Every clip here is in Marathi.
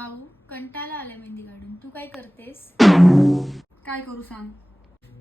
माऊ कंटाळा आला मेहंदी काढून. तू काय करतेस? काय करू सांग.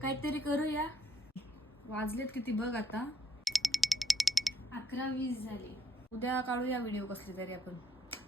काहीतरी करूया वाजलेत किती बघ आता. अकरा वीस झाले. उद्या काढूया व्हिडिओ कसली तरी आपण.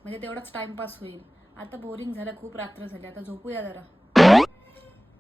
म्हणजे तेवढाच टाइमपास होईल. आता बोरिंग झालं खूप रात्र झाली. आता झोपूया जरा.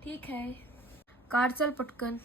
ठीक आहे. काढ चल पटकन.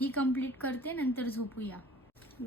ही कंप्लीट करते नंतर झोपूया.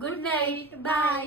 Good night bye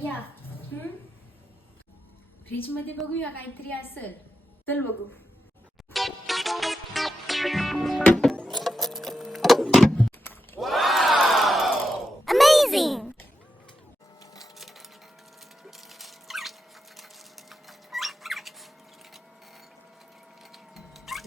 Ariya fridge मध्ये बघूया काहीतरी असेल. चल बघू.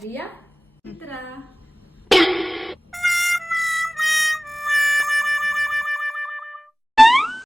रिया मित्रा.